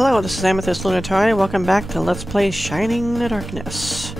Hello, this is Amethyst Lunitari. Welcome back to Let's Play Shining in the Darkness.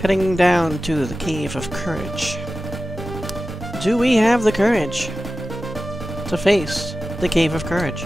Heading down to the Cave of Courage. Do we have the courage to face the Cave of Courage?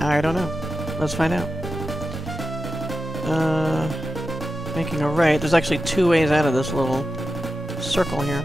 I don't know. Let's find out. Uh, making a right. There's actually two ways out of this little circle here.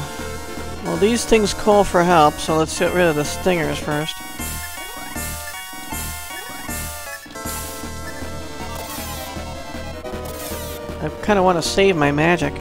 well, these things call for help, so let's get rid of the stingers first. I kind of want to save my magic.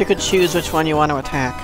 You could choose which one you want to attack.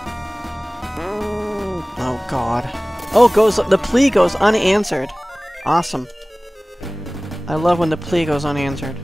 Oh god. Oh, goes the plea goes unanswered. Awesome. I love when the plea goes unanswered.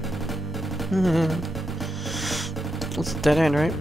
It's a dead end, right?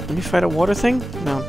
Let me fight a water thing? No.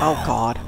Oh god.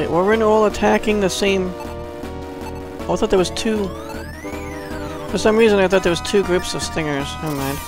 Wait, were we all attacking the same... Oh, I thought there was two... For some reason I thought there was two groups of stingers. Never mind.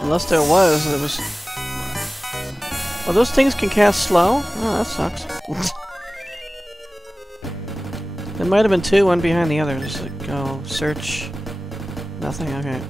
Unless there was, it was... Oh, those things can cast slow? Oh, that sucks. there might have been two, one behind the other. Just like, go, search... Nothing, okay.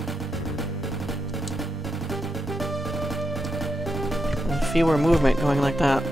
Fewer movement going like that.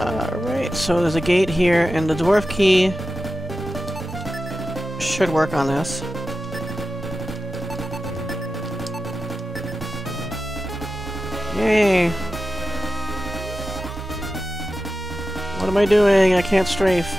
Alright, so there's a gate here, and the dwarf key should work on this. Yay! What am I doing? I can't strafe.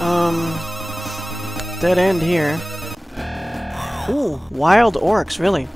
Um... Dead end here. Ooh, wild orcs, really.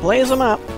Blaze them up.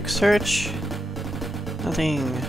Quick search. Nothing.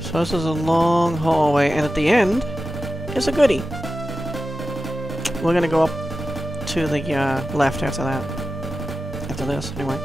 So this is a long hallway, and at the end is a goodie. We're gonna go up to the uh, left after that. After this, anyway.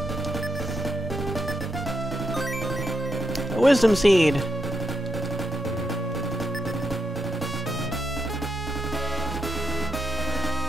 A wisdom seed!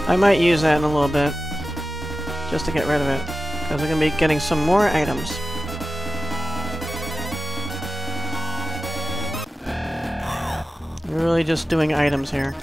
I might use that in a little bit. Just to get rid of it. Because we're going to be getting some more items. We're really just doing items here.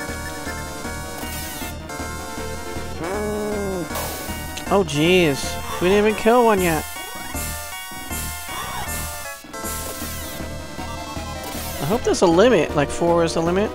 Oh jeez, we didn't even kill one yet. I hope there's a limit, like four is the limit.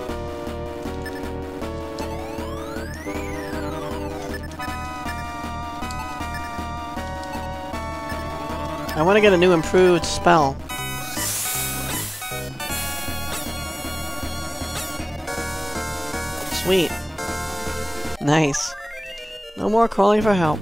I want to get a new improved spell. Sweet. Nice. No more calling for help.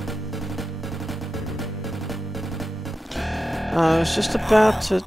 Uh, I was just about to...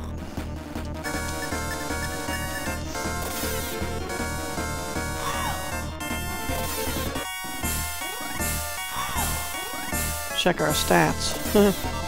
Check our stats.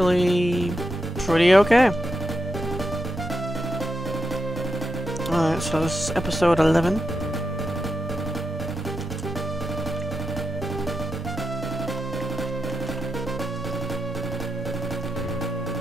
actually pretty okay. Alright, so this is episode 11.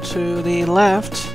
To the left.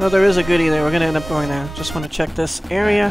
No, there is a goodie there. We're gonna end up going there. Just want to check this area.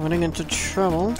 Running into trouble.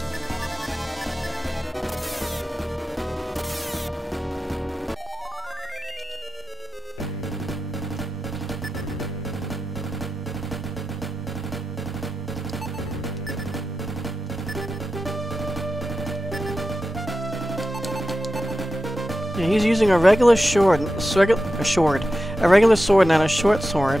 A regular sword, a sword, a regular sword, not a short sword.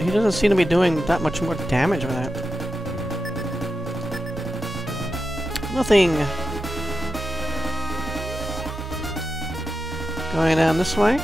He doesn't seem to be doing that much more damage with it. Nothing. Going down this way.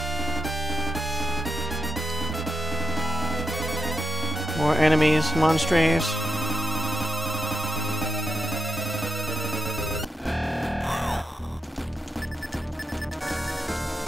More enemies, monsters.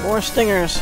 More stingers.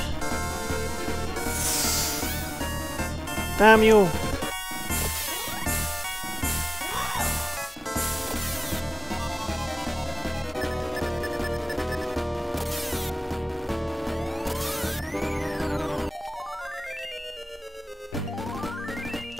Damn you.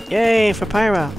Yay for Pyra.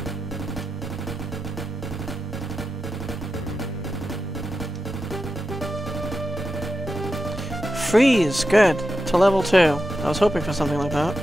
Freeze! Good. To level 2. I was hoping for something like that.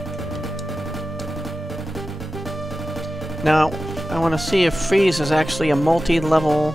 Now, I want to see if Freeze is actually a multi-level...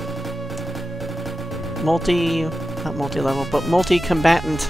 Multi... Not multi-level, but multi-combatant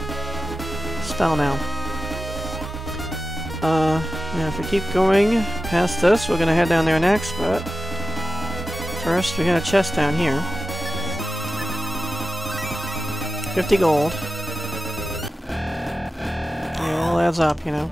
spell now. Uh, yeah, if we keep going past this, we're gonna head down there next, but... First, we got a chest down here. 50 gold. Up, you know.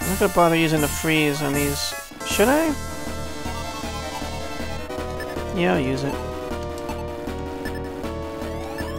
I'm not gonna bother using the freeze on these. Should I? Yeah, I'll use it.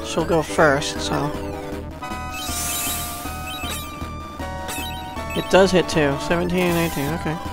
She'll go first, so... It does hit too. 17 and 18, okay.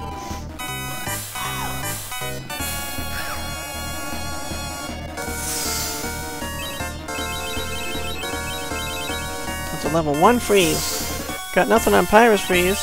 Level 1 freeze. Got nothing on Pyra's freeze.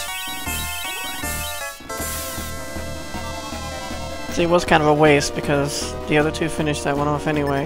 See, it was kind of a waste because the other two finished that one off anyway.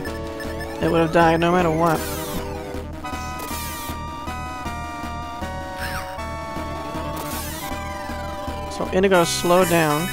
It would have died no matter what. So Inigo slowed down.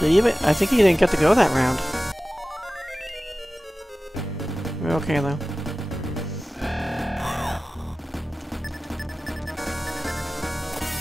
Did even, I think he didn't get to go that round. We're okay though.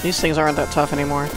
These things aren't that tough anymore.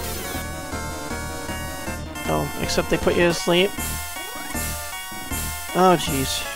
Oh, except they put you to sleep. Oh, jeez.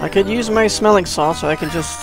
I could use my smelling salt so I can just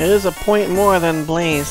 It is a point more than Blaze.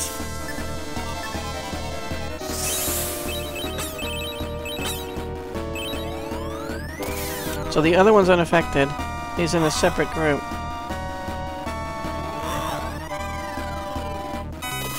So the other one's unaffected. He's in a separate group.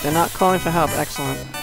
They're not calling for help. Excellent.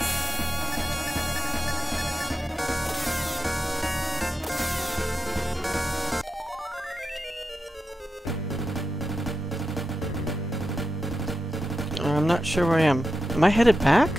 Sure where I am. Am I headed back?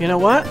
You know what?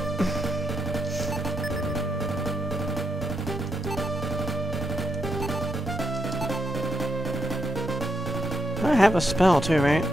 I have a spell too, right?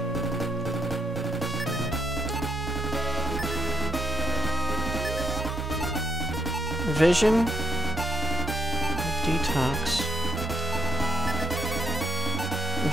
Vision.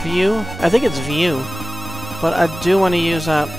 View? I think it's view. But I do want to use up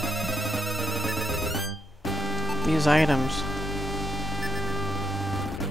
these items.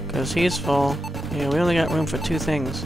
Because he's full. Yeah, we only got room for two things.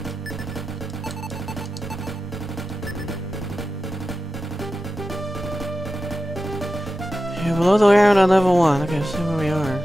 Yeah, below the ground on level 1. Okay, see where we are.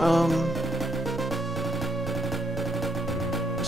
Um...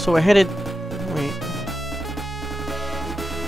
So we're headed... Wait.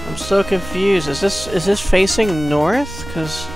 I'm so confused. Is this is this facing north? Because...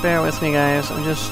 Bear with me, guys. I'm just...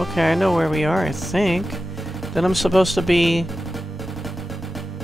Okay, I know where we are, I think. Then I'm supposed to be...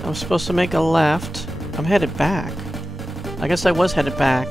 I'm supposed to make a left. I'm headed back. I guess I was headed back.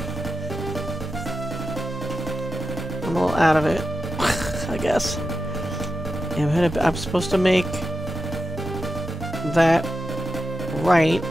I'm a little out of it, I guess. Yeah, I'm headed. I'm supposed to make that right,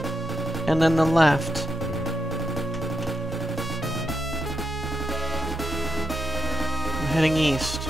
and then the left. I'm heading east.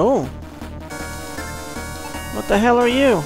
Oh. What the hell are you?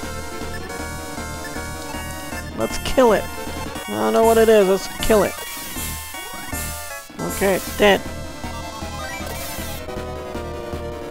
Kill it. I don't know what it is. Let's kill it. Okay, it's dead.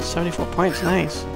74 points, nice.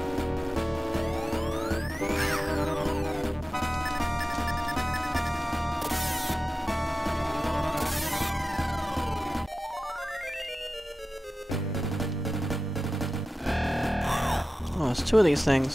Oh, there's two of these things.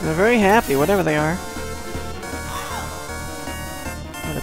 They're very happy, whatever they are.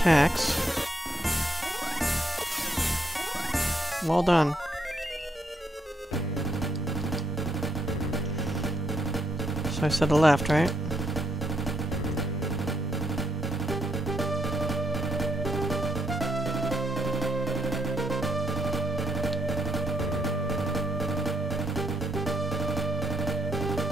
Attacks. Well done. So I said the left, right?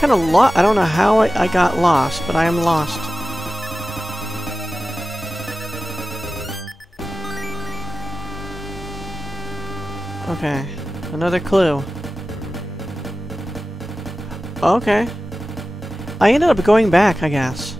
Kind of lost. I don't know how I, I got lost, but I am lost. Okay, another clue. Okay. I ended up going back, I guess.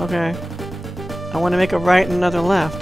Okay. I want to make a right and another left.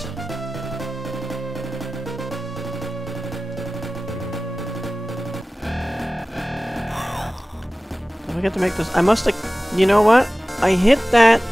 Do I get to make this? I must have... You know what? I hit that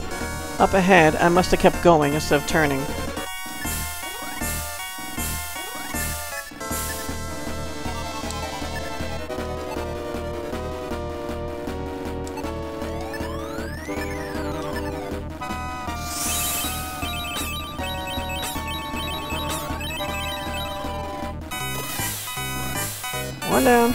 up ahead. I must have kept going instead of turning.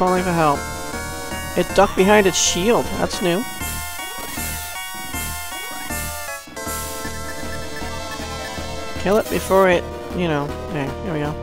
Calling for help. It ducked behind its shield. That's new. Kill it before it, you know. There, here we go.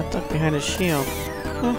It ducked behind its shield. Huh.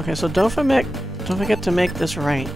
Okay, so don't forget, don't forget to make this right.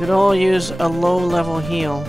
Could all use a low-level heal.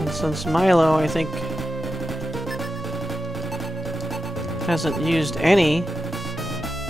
And since Milo, I think, hasn't used any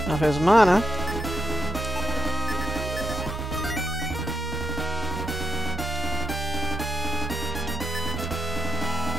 of his mana,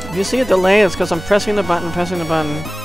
If you see a delay, it's because I'm pressing the button, pressing the button.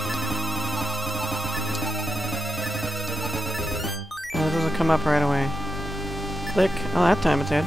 Up right away. Click. Oh, that time it's did.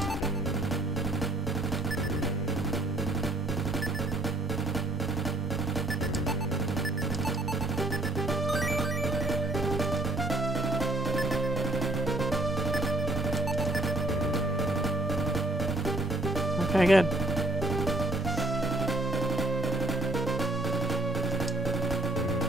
Okay, good.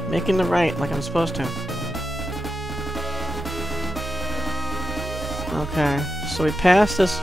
Making the right, like I'm supposed to. Okay, so we passed this...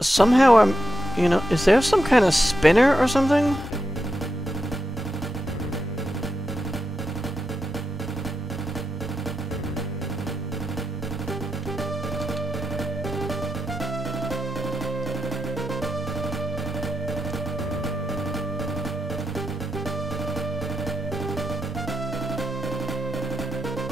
Somehow I'm... You know, is there some kind of spinner or something?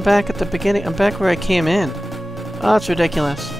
I'm back at the beginning. I'm back where I came in. Oh, it's ridiculous.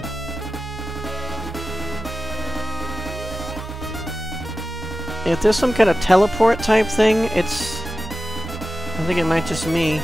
If there's some kind of teleport type thing, it's... I think it might just me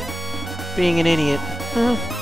being an idiot. Huh.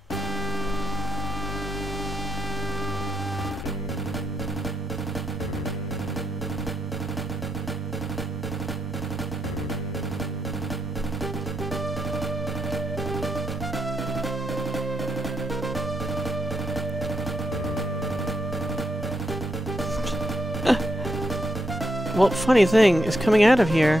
Funny thing is coming out of here.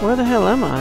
Where the hell am I?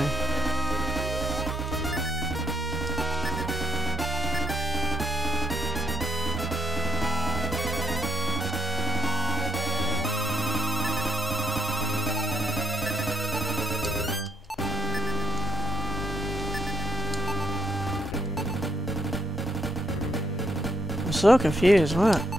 I'm so confused, what?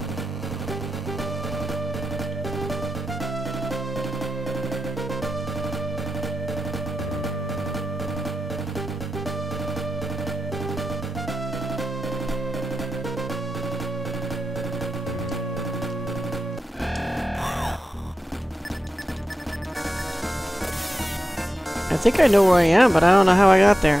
Think I know where I am, but I don't know how I got there.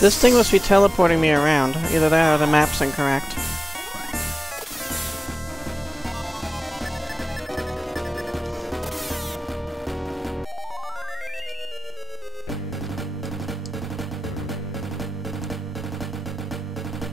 This thing must be teleporting me around. Either that or the map's incorrect.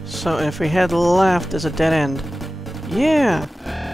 So if we head left, there's a dead end. Yeah!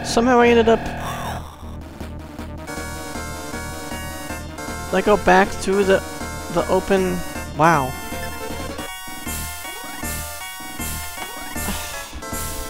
Somehow I ended up... Did I go back through the, the open... Wow.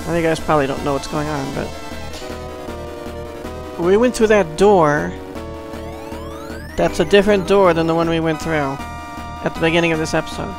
I think you guys probably don't know what's going on, but... We went through that door. That's a different door than the one we went through at the beginning of this episode.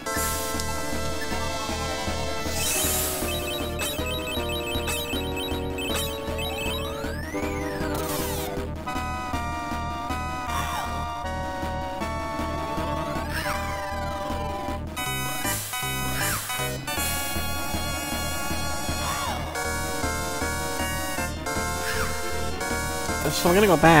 Gonna back.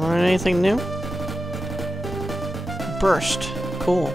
Learn anything new? Burst. Cool.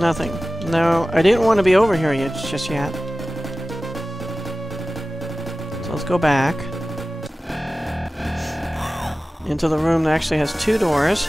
Nothing. No, I didn't want to be over here yet, just yet. So let's go back. Into the room that actually has two doors.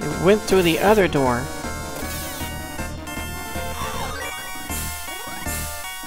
We went through the other door.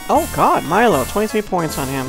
Oh god, Milo, 23 points on him.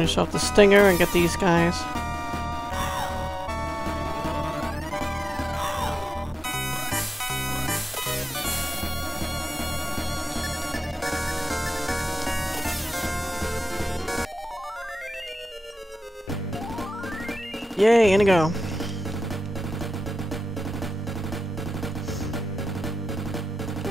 Finish off the stinger and get these guys.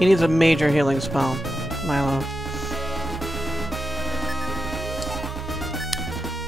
He needs a major healing spell. Milo.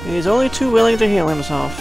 He's only too willing to heal himself.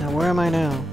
Now, where am I now?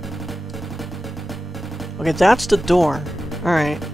Okay, that's the door. Alright.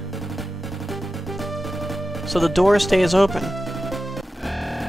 So the door stays open.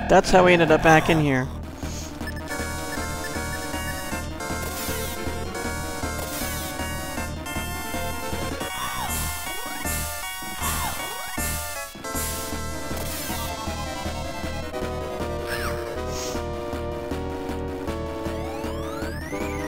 That's how we ended up back in here.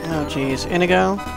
Oh jeez, Inigo?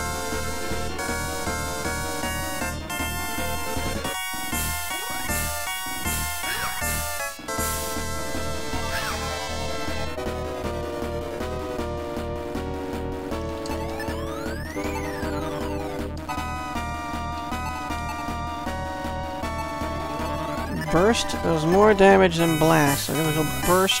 Burst does more damage than blast. I'm gonna go burst.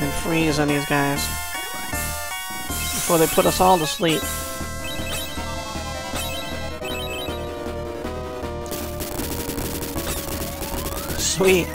And freeze on these guys. Before they put us all to sleep. Sweet.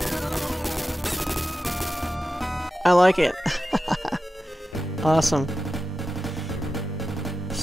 I like it. awesome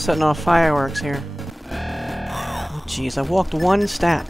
setting off fireworks here. Oh jeez, I walked one step.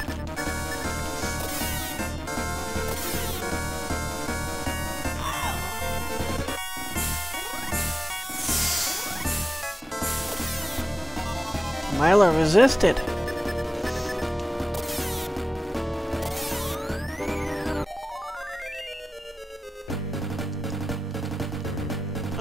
Milo resisted.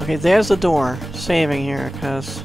Okay, there's the door. Saving here, because...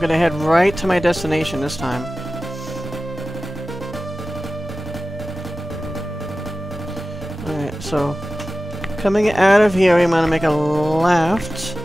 gonna head right to my destination this time. Alright, so... Coming out of here, I'm gonna make a left.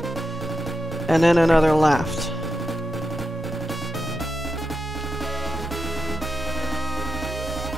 And then another left.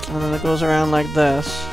And then it goes around like this.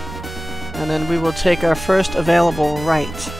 And then we will take our first available right.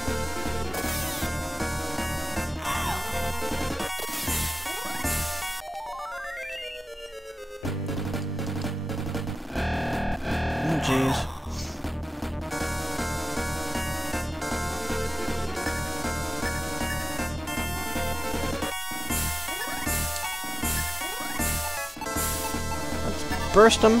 Them.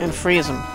And freeze them.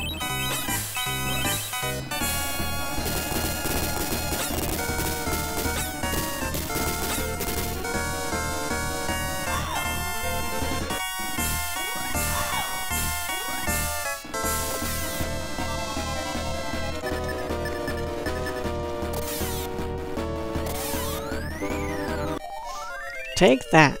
Take that.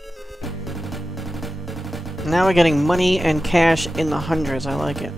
Now we're getting money and cash in the hundreds. I like it.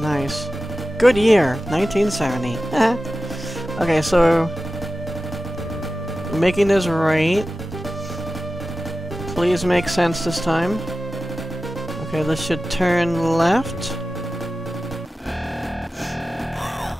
Nice. Good year, 1970. okay, so making this right. Please make sense this time. Okay, this should turn left.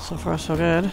So far, so good.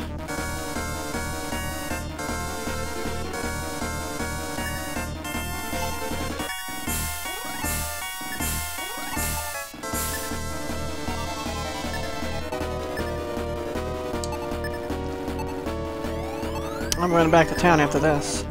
I'm back to town after this.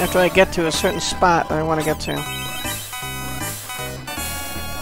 After I get to a certain spot that I want to get to.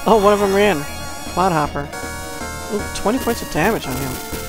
Oh, one of them ran. Clodhopper. Ooh, 20 points of damage on him.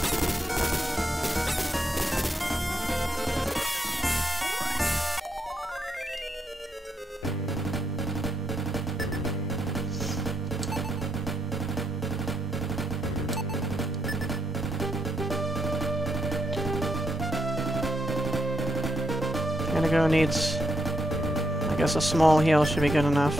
Small heal should be good enough.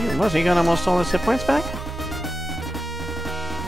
Yeah, was he got almost all his hit points back?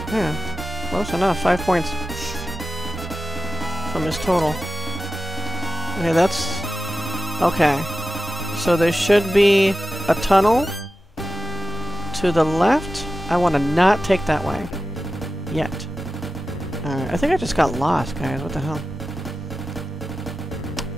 Yeah, close enough. Five points from his total. Okay, that's... Okay. So there should be a tunnel to the left. I want to not take that way. Yet. Alright, I think I just got lost, guys. What the hell?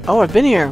Oh, I've been here.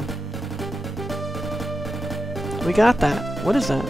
We got that. What is that?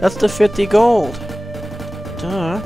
That's the 50 gold. Duh.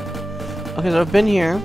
Okay, so I've been here.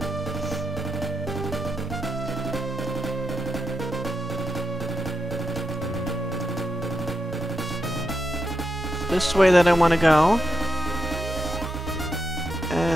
This way that I want to go.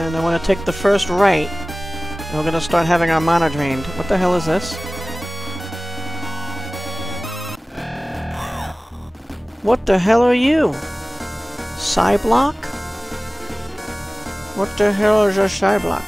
And I want to take the first right. And we're going to start having our mana drained. What the hell is this? What the hell are you? Cyblock? What the hell is a Cyblock?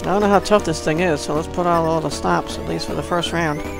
I don't know how tough this thing is, so let's put out all the stops, at least for the first round.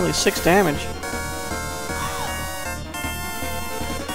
Only six damage.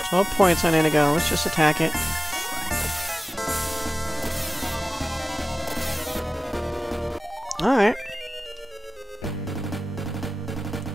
12 points on Inigo. Let's just attack it. Alright.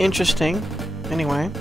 Interesting. Anyway.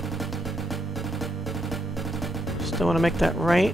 Still want to make that right.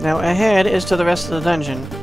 Now ahead is to the rest of the dungeon.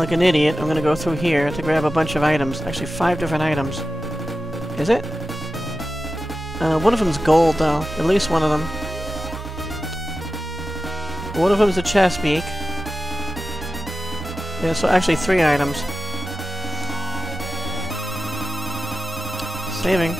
Like an idiot, I'm gonna go through here to grab a bunch of items. Actually, five different items. Is it? Uh, one of them's gold, though. At least one of them. One of them's a chest beak. Yeah, so actually three items. Saving.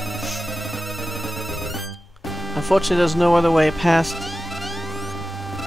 Unfortunately, there's no other way past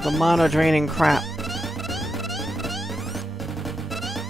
the mana draining crap.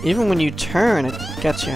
Even when you turn, it gets you.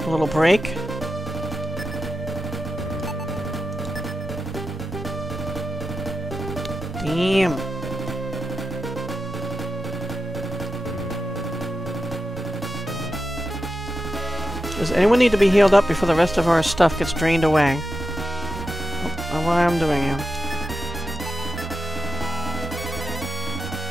A little break. Damn. Does anyone need to be healed up before the rest of our stuff gets drained away? Oh, what I'm doing here.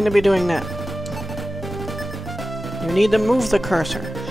Mean to be doing that. You need to move the cursor.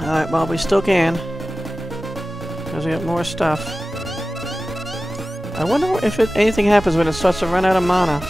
Alright, well, we still can. Because we have more stuff. I wonder if it, anything happens when it starts to run out of mana.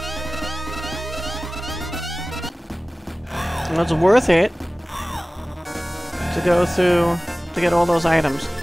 And it's worth it to go through to get all those items.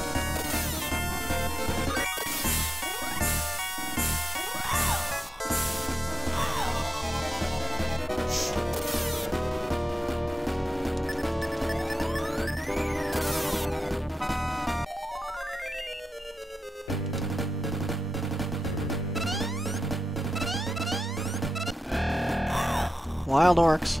Wild orcs.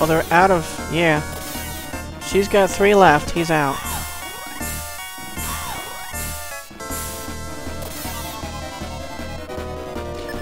Oh, they're out of... Yeah. She's got three left. He's out.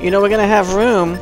You know, we're gonna have room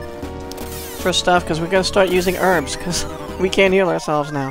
for stuff because we're gonna start using herbs because we can't heal ourselves now.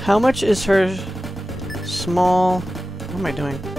How much is her small... What am I doing?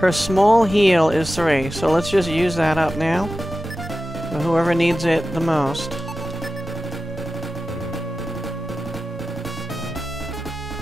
Her small heal is 3, so let's just use that up now. For whoever needs it the most.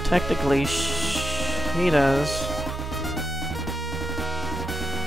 Technically, he does.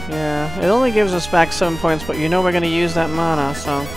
Yeah, it only gives us back 7 points, but you know we're going to use that mana, so...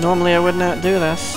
Normally I would not do this.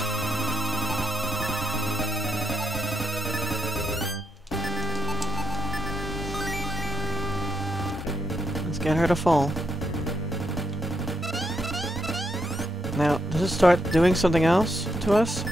Start doing something else to us?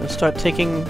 Let's start taking...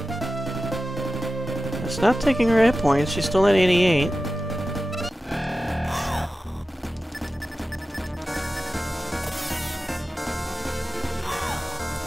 It's not taking her hit points, she's still at 88.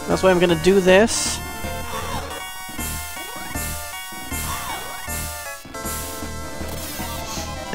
That's why I'm gonna do this.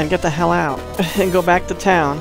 And get the hell out. and go back to town.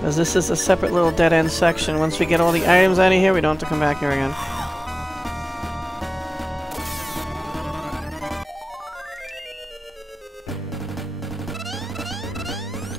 Because this is a separate little dead-end section. Once we get all the items out of here, we don't have to come back here again.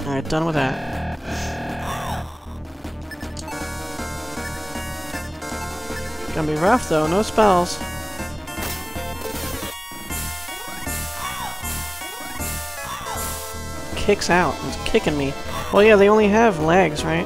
Alright, done with that. Gonna be rough though, no spells. Kicks out. It's kicking me. Well, yeah, they only have legs, right?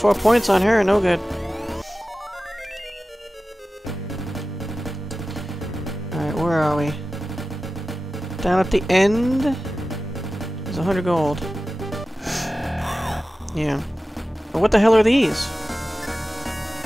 24 points on her, no good. Alright, where are we? Down at the end? There's 100 gold. Yeah. But what the hell are these?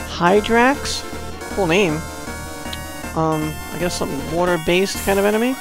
Hydrax? Cool name. Um, I guess some water-based kind of enemy?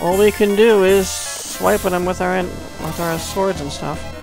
All we can do is swipe at them with our, with our swords and stuff.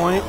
Point.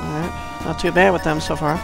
Alright, not too bad with them so far.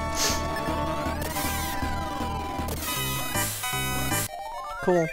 Cool.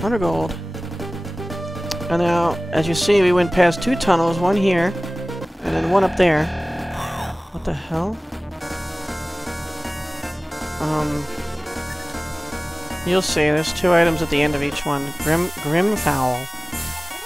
Hundred gold. And now, as you see, we went past two tunnels, one here, and then one up there. What the hell? Um... You'll see, there's two items at the end of each one. Grim, Grim Fowl.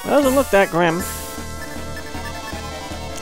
Doesn't look that grim.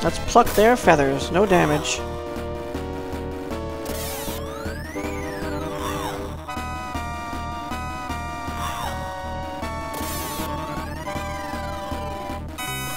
Let's pluck their feathers, no damage.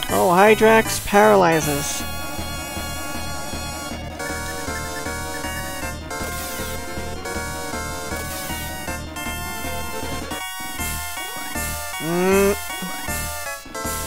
Oh, Hydrax paralyzes.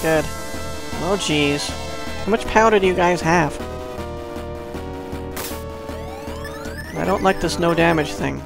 Good. Oh, jeez. How much powder do you guys have? I don't like this no damage thing.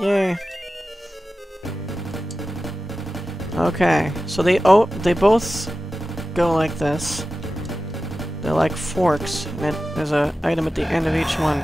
Yay. Okay, so they oh they both go like this. They're like forks, and it, there's a item at the end of each one.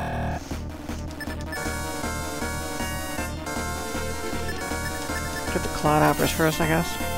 The Cloudhoppers first, I guess.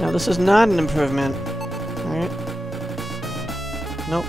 Now this is not an improvement, right? Nope.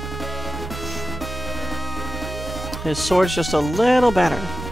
His sword's just a little better.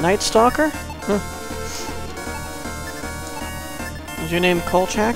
Night Stalker? Huh. Is your name Kolchak?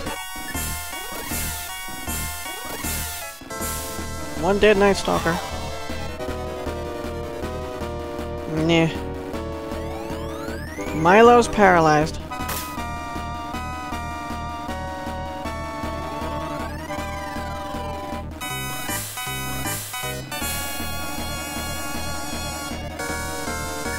One dead Night Stalker. Nah. Milo's paralyzed.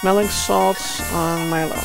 Smelling salts on Milo.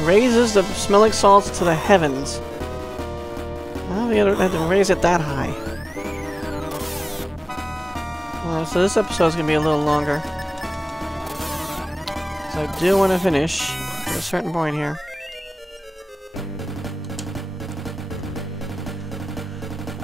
Raises the smelling salts to the heavens. Well, we had to raise it that high. Uh, so this episode is going to be a little longer. So I do want to finish at a certain point here.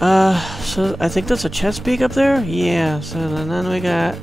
Uh, so I think that's a chest beak up there? Yeah, so then we got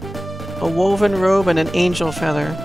a woven robe and an angel feather.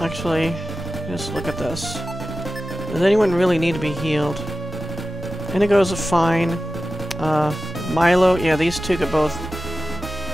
Actually, just look at this. Does anyone really need to be healed? And Inigo's a fine. Uh, Milo, yeah, these two could both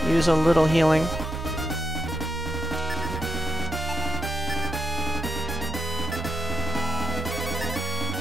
use a little healing.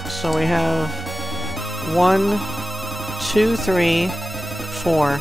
So we have one, two, three, four.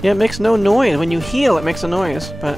Yeah, it makes no noise. When you heal, it makes a noise, but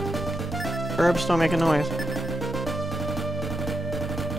herbs don't make a noise.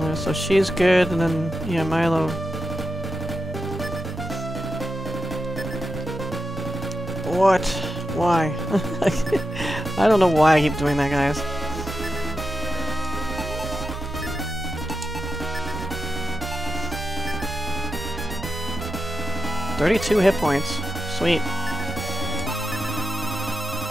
Uh, so she's good, and then, yeah, Milo. What? Why? I don't know why I keep doing that, guys. Thirty-two hit points. Sweet.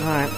Alright.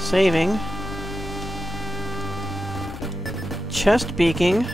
Saving. Chest beaking.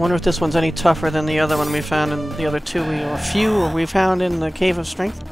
Wonder if this one's any tougher than the other one we found in the other two we or few we found in the Cave of Strength.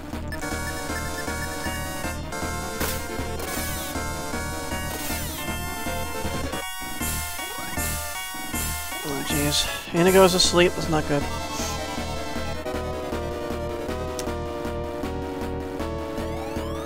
Oh jeez. Inigo's asleep, that's not good.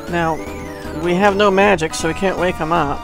Now, we have no magic, so we can't wake him up.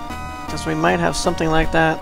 Because we might have something like that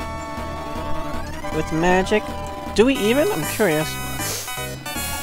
with magic. Do we even? I'm curious.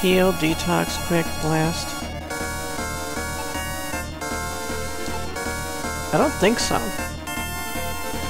Heal, detox, quick, blast. I don't think so.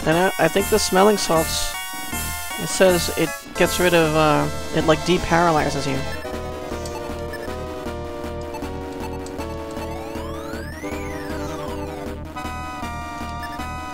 And I, I think the smelling salts, it says it gets rid of, uh, it like deparalyzes you.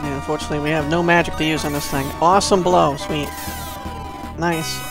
Yeah, unfortunately we have no magic to use on this thing. Awesome blow, sweet. Nice.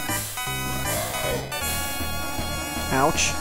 Ouch.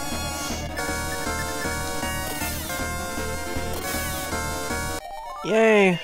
Yay!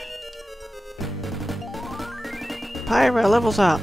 Pyra levels up.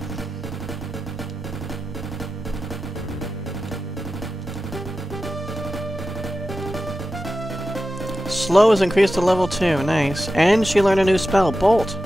Slow is increased to level 2, nice. And she learned a new spell, Bolt.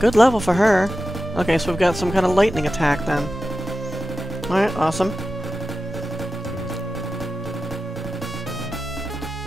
Good level for her. Okay, so we've got some kind of lightning attack then. Alright, awesome.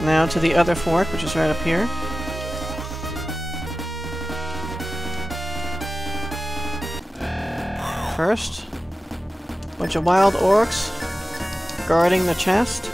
Now to the other fork, which is right up here. First, bunch of wild orcs guarding the chest.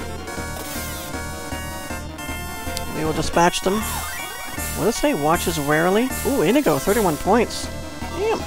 We will dispatch them. What does it say? Watches rarely? Ooh, Inigo, 31 points. Damn.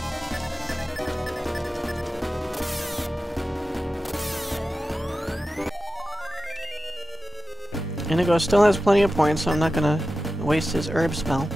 Inigo still has plenty of points, so I'm not gonna waste his herb spell.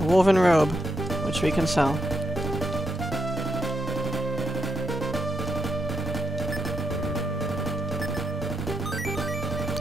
Woven robe, which we can sell.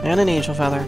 And an angel feather.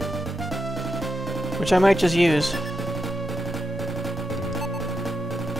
Which I might just use.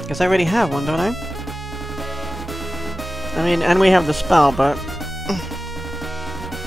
Because I already have one, don't I? I mean, and we have the spell, but...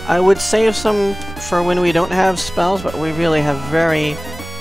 I would save some for when we don't have spells, but we really have very...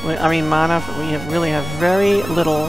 I mean, mana, we have really have very little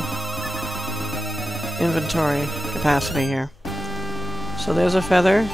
inventory capacity here. So there's a feather.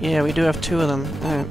Yeah, we do have two of them. Alright.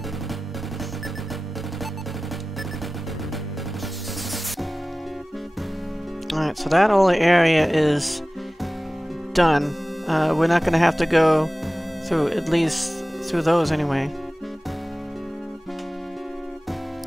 Alright, so that whole area is done. Uh, we're not going to have to go through, at least through those anyway.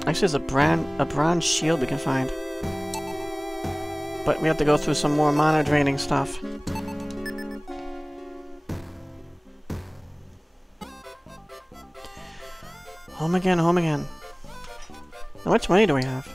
Actually, there's a, brand, a bronze shield we can find. But we have to go through some more mana draining stuff. Home again, home again. How much money do we have?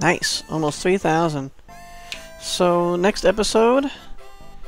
Nice! Almost 3,000. So, next episode,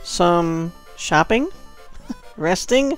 some shopping, resting,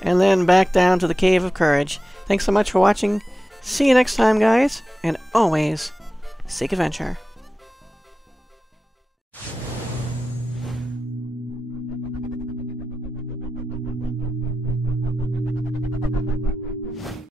and then back down to the Cave of Courage. Thanks so much for watching. See you next time, guys, and always, seek adventure.